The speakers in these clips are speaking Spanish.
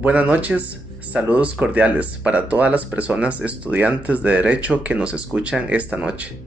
Buenas noches, saludos cordiales para todas las personas estudiantes de Derecho que nos escuchan esta noche,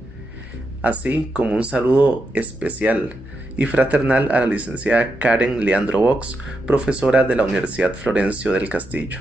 así como un saludo especial y fraternal a la licenciada Karen Leandro Vox, profesora de la Universidad Florencio del Castillo.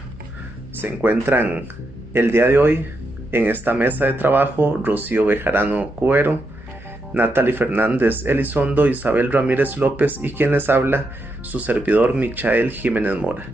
Se encuentran el día de hoy en esta mesa de trabajo Rocío Bejarano Cuero, Natalie Fernández Elizondo, Isabel Ramírez López y quien les habla, su servidor Michael Jiménez Mora.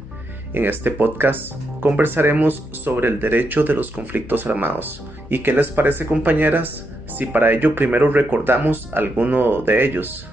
En este podcast conversaremos sobre el derecho de los conflictos armados. ¿Y qué les parece compañeras si para ello primero recordamos alguno de ellos?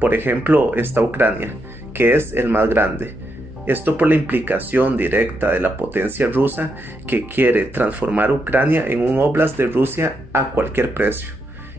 Por ejemplo, está Ucrania, que es el más grande. Esto por la implicación directa de la potencia rusa que quiere transformar Ucrania en un oblast de Rusia a cualquier precio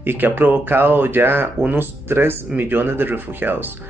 y que ha provocado ya unos 3 millones de refugiados,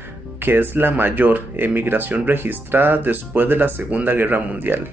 que es la mayor emigración registrada después de la Segunda Guerra Mundial.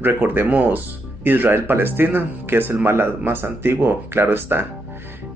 Recordemos Israel-Palestina, que es el más antiguo, claro está,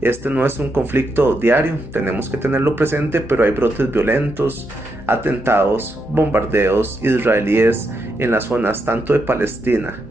este no es un conflicto diario, tenemos que tenerlo presente, pero hay brotes violentos, atentados, bombardeos israelíes en las zonas tanto de Palestina,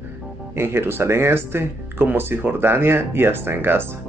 en Jerusalén Este, como Cisjordania y hasta en Gaza.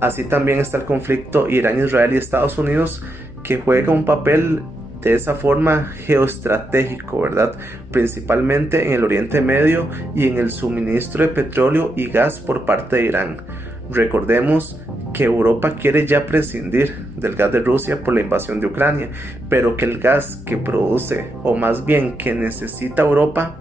Así también está el conflicto Irán-Israel y Estados Unidos, que juega un papel de esa forma geoestratégico, ¿verdad? Principalmente en el Oriente Medio y en el suministro de petróleo y gas por parte de Irán. Recordemos que Europa quiere ya prescindir del gas de Rusia por la invasión de Ucrania, pero que el gas que produce, o más bien que necesita Europa,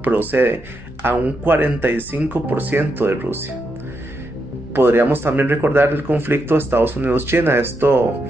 procede a un 45% de Rusia. Podríamos también recordar el conflicto Estados Unidos-China. Esto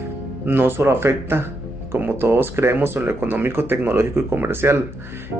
no solo afecta, como todos creemos, en lo económico, tecnológico y comercial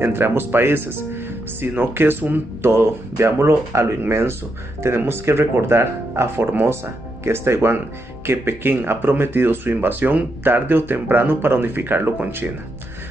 entre ambos países, sino que es un todo. Veámoslo a lo inmenso. Tenemos que recordar a Formosa, que es Taiwán, que Pekín ha prometido su invasión tarde o temprano para unificarlo con China.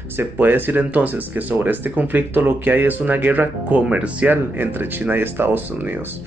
Se puede decir entonces que sobre este conflicto lo que hay es una guerra comercial entre China y Estados Unidos.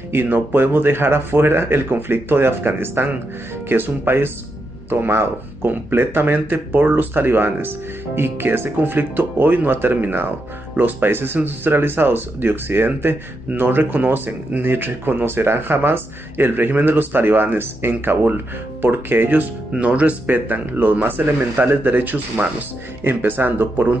Y no podemos dejar afuera el conflicto de Afganistán, que es un país tomado completamente por los talibanes y que ese conflicto hoy no ha terminado. Los países industrializados de Occidente no reconocen ni reconocerán jamás el régimen de los talibanes en Kabul porque ellos no respetan los más elementales derechos humanos, empezando por un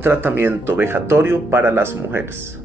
tratamiento vejatorio para las mujeres.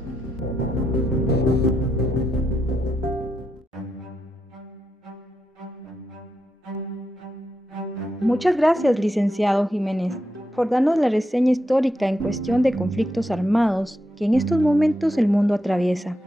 Muchas gracias, licenciado Jiménez, por darnos la reseña histórica en cuestión de conflictos armados que en estos momentos el mundo atraviesa,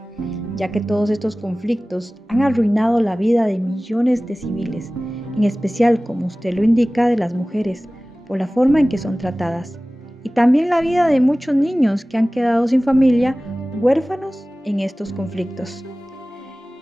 ya que todos estos conflictos han arruinado la vida de millones de civiles, en especial, como usted lo indica, de las mujeres, por la forma en que son tratadas, y también la vida de muchos niños que han quedado sin familia, huérfanos en estos conflictos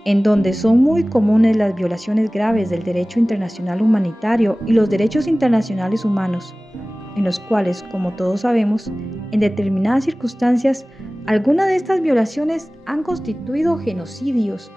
en donde son muy comunes las violaciones graves del derecho internacional humanitario y los derechos internacionales humanos, en los cuales, como todos sabemos, en determinadas circunstancias, algunas de estas violaciones han constituido genocidios,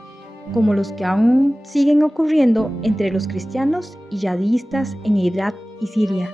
como los que aún siguen ocurriendo entre los cristianos y yadistas en Irak y Siria.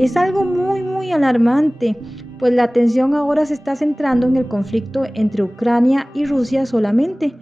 Es algo muy muy alarmante, pues la atención ahora se está centrando en el conflicto entre Ucrania y Rusia solamente,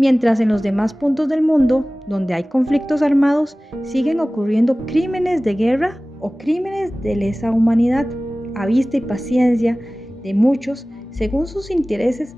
mientras en los demás puntos del mundo, donde hay conflictos armados, siguen ocurriendo crímenes de guerra o crímenes de lesa humanidad, a vista y paciencia de muchos, según sus intereses,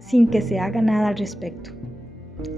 sin que se haga nada al respecto.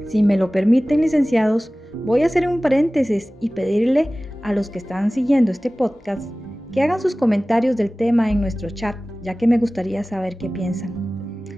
Si me lo permiten, licenciados, voy a hacer un paréntesis y pedirle a los que están siguiendo este podcast que hagan sus comentarios del tema en nuestro chat, ya que me gustaría saber qué piensan.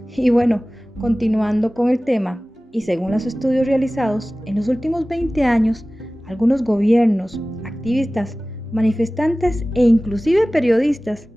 Y bueno, continuando con el tema, y según los estudios realizados, en los últimos 20 años, algunos gobiernos, activistas, manifestantes e inclusive periodistas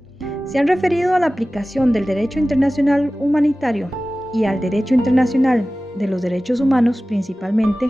se han referido a la aplicación del derecho internacional humanitario y al derecho internacional de los derechos humanos principalmente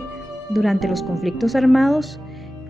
durante los conflictos armados,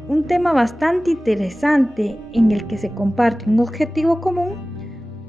un tema bastante interesante en el que se comparte un objetivo común,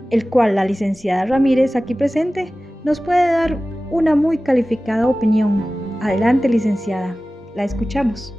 el cual la licenciada Ramírez aquí presente nos puede dar una muy calificada opinión. Adelante, licenciada. La escuchamos.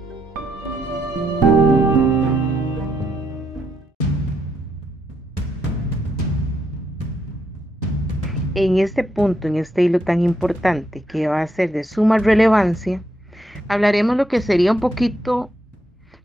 en este punto, en este hilo tan importante que va a ser de suma relevancia, hablaremos lo que sería un poquito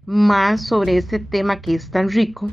más sobre este tema que es tan rico,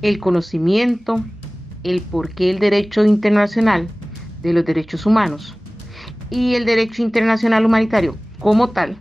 el conocimiento, el por qué el derecho internacional de los derechos humanos y el derecho internacional humanitario como tal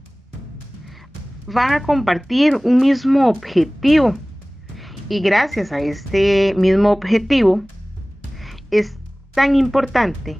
van a compartir un mismo objetivo y gracias a este mismo objetivo es tan importante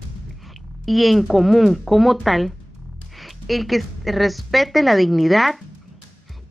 y en común como tal el que respete la dignidad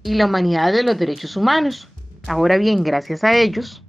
y la humanidad de los derechos humanos. Ahora bien, gracias a ellos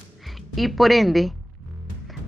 y por ende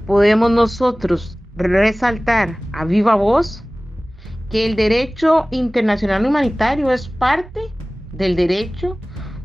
podemos nosotros resaltar a viva voz que el derecho internacional humanitario es parte del derecho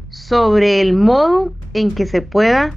sobre el modo en que se pueda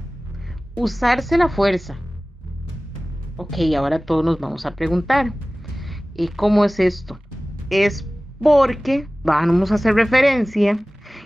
usarse la fuerza. Ok, ahora todos nos vamos a preguntar, ¿y cómo es esto? Es porque vamos a hacer referencia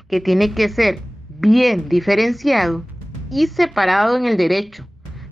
que tiene que ser bien diferenciado y separado en el derecho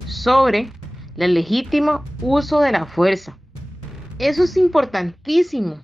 sobre el legítimo uso de la fuerza. Eso es importantísimo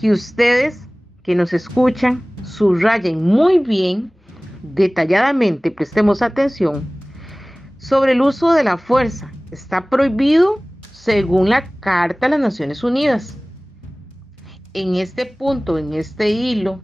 que ustedes que nos escuchan subrayen muy bien, detalladamente, prestemos atención, sobre el uso de la fuerza. Está prohibido según la Carta de las Naciones Unidas. En este punto, en este hilo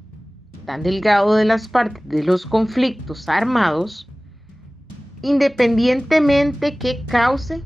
tan delgado de las partes de los conflictos armados, independientemente que cause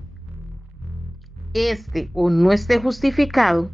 este o no esté justificado,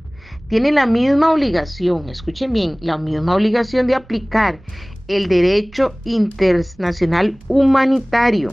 tiene la misma obligación, escuchen bien, la misma obligación de aplicar el derecho internacional humanitario.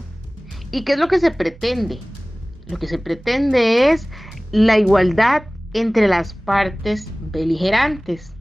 ¿Y qué es lo que se pretende? Lo que se pretende es la igualdad entre las partes beligerantes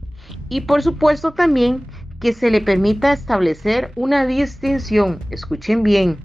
y por supuesto también que se le permita establecer una distinción, escuchen bien,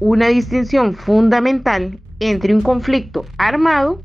una distinción fundamental entre un conflicto armado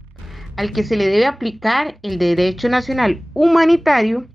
al que se le debe aplicar el derecho nacional humanitario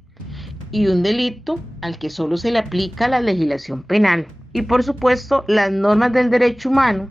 y un delito al que solo se le aplica la legislación penal. Y por supuesto las normas del derecho humano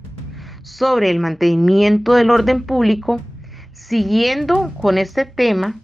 sobre el mantenimiento del orden público, siguiendo con este tema,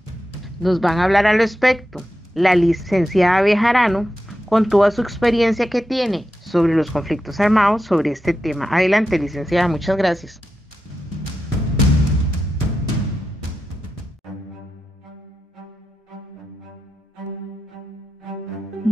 nos van a hablar al respecto la licenciada Bejarano con toda su experiencia que tiene sobre los conflictos armados sobre este tema. Adelante, licenciada, muchas gracias.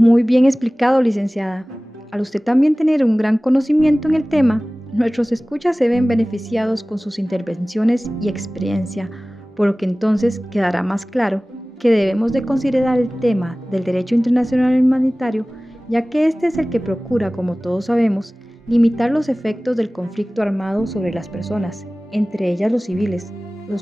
Muy bien explicado, licenciada. Al usted también tener un gran conocimiento en el tema, nuestros escuchas se ven beneficiados con sus intervenciones y experiencia, por lo que entonces quedará más claro que debemos de considerar el tema del derecho internacional humanitario, ya que este es el que procura, como todos sabemos, limitar los efectos del conflicto armado sobre las personas, entre ellas los civiles, los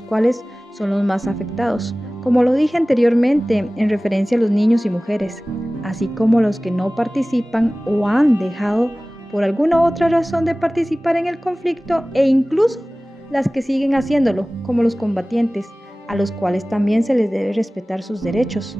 cuales son los más afectados, como lo dije anteriormente en referencia a los niños y mujeres, así como los que no participan o han dejado por alguna otra razón de participar en el conflicto e incluso las que siguen haciéndolo, como los combatientes, a los cuales también se les debe respetar sus derechos.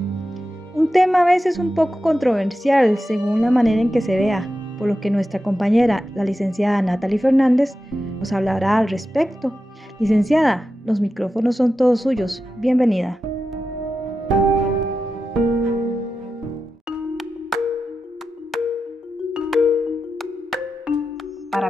Un tema a veces un poco controversial según la manera en que se vea, por lo que nuestra compañera, la licenciada Natalie Fernández, nos hablará al respecto. Licenciada, los micrófonos son todos suyos. Bienvenida.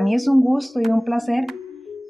Mí es un gusto y un placer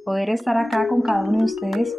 poder estar acá con cada uno de ustedes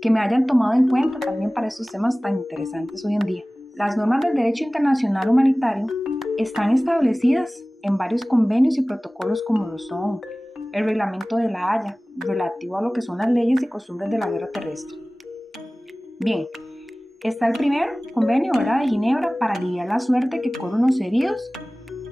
que me hayan tomado en cuenta también para estos temas tan interesantes hoy en día. Las normas del derecho internacional humanitario están establecidas en varios convenios y protocolos como lo son el reglamento de la Haya, relativo a lo que son las leyes y costumbres de la guerra terrestre. Bien, está el primer convenio ¿verdad? de Ginebra para aliviar la suerte que corren los heridos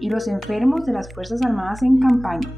y los enfermos de las Fuerzas Armadas en campaña,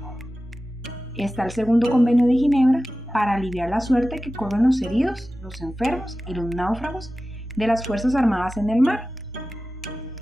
Está el segundo convenio de Ginebra para aliviar la suerte que corren los heridos, los enfermos y los náufragos de las Fuerzas Armadas en el mar.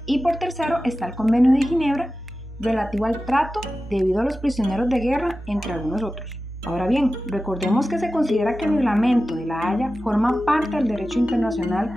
Y por tercero está el convenio de Ginebra relativo al trato debido a los prisioneros de guerra, entre algunos otros. Ahora bien, recordemos que se considera que el reglamento de la Haya forma parte del derecho internacional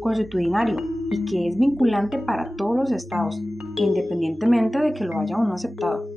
constitucionario y que es vinculante para todos los estados, independientemente de que lo haya o no aceptado.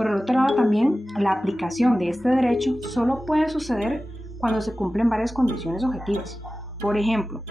Por el otro lado también, la aplicación de este derecho solo puede suceder cuando se cumplen varias condiciones objetivas. Por ejemplo,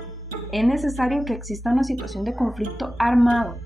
es necesario que exista una situación de conflicto armado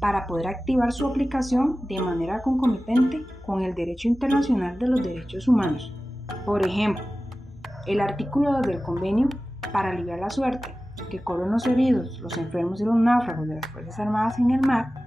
para poder activar su aplicación de manera concomitante con el derecho internacional de los derechos humanos. Por ejemplo, el artículo del convenio para aliviar la suerte que corren los heridos, los enfermos y los náufragos de las Fuerzas Armadas en el mar,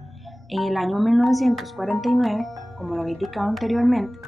en el año 1949, como lo había indicado anteriormente,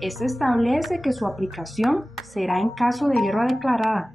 este establece que su aplicación será en caso de guerra declarada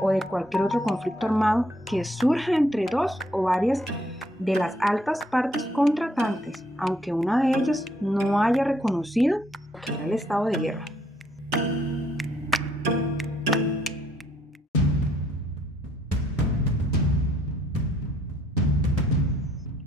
o de cualquier otro conflicto armado que surja entre dos o varias de las altas partes contratantes, aunque una de ellas no haya reconocido que era el estado de guerra.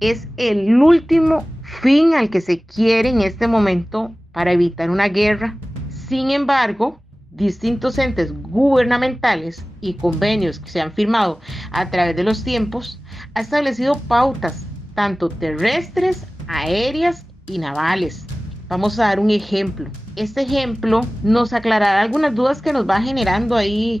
Es el último fin al que se quiere en este momento para evitar una guerra. Sin embargo, distintos entes gubernamentales y convenios que se han firmado a través de los tiempos ha establecido pautas tanto terrestres, aéreas y navales. Vamos a dar un ejemplo. Este ejemplo nos aclarará algunas dudas que nos va generando ahí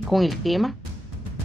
con el tema.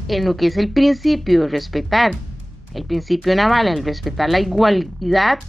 En lo que es el principio de respetar el principio naval, el respetar la igualdad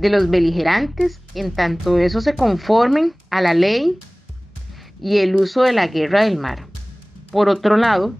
de los beligerantes, en tanto eso se conformen a la ley y el uso de la guerra del mar. Por otro lado,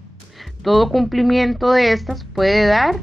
todo cumplimiento de estas puede dar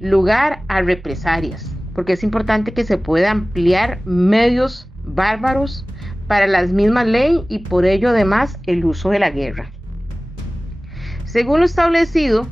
lugar a represalias, porque es importante que se pueda ampliar medios bárbaros para las mismas leyes y por ello además el uso de la guerra. Según lo establecido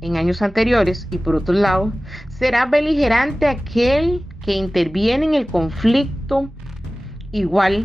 en años anteriores y por otro lado, será beligerante aquel que interviene en el conflicto igual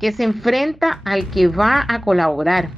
que se enfrenta al que va a colaborar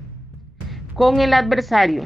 con el adversario.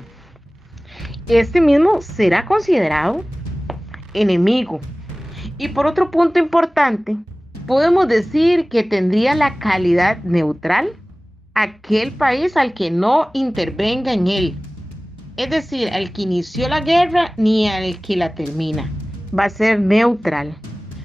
Este mismo será considerado enemigo. Y por otro punto importante, podemos decir que tendría la calidad neutral aquel país al que no intervenga en él. Es decir, al que inició la guerra ni al que la termina. Va a ser neutral.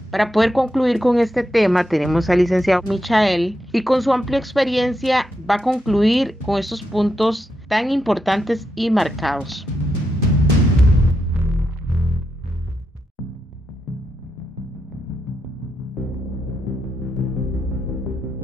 Para poder concluir con este tema tenemos al licenciado Michael y con su amplia experiencia va a concluir con estos puntos tan importantes y marcados.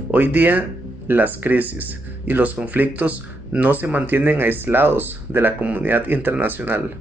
Hoy día las crisis y los conflictos no se mantienen aislados de la comunidad internacional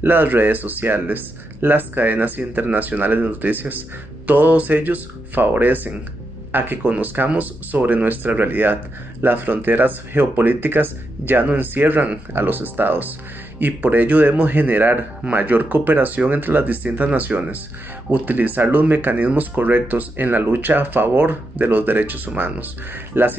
las redes sociales, las cadenas internacionales de noticias, todos ellos favorecen a que conozcamos sobre nuestra realidad. Las fronteras geopolíticas ya no encierran a los estados y por ello debemos generar mayor cooperación entre las distintas naciones, utilizar los mecanismos correctos en la lucha a favor de los derechos humanos. Las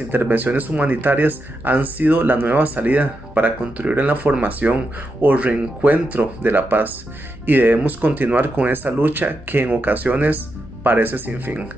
intervenciones humanitarias han sido la nueva salida para contribuir en la formación o reencuentro de la paz y debemos continuar con esta lucha que en ocasiones parece sin fin.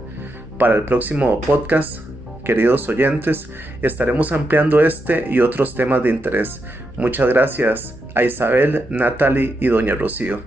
Para el próximo podcast queridos oyentes, estaremos ampliando este y otros temas de interés. Muchas gracias a Isabel, Natalie y Doña Rocío.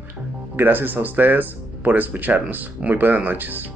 Gracias a ustedes por escucharnos. Muy buenas noches.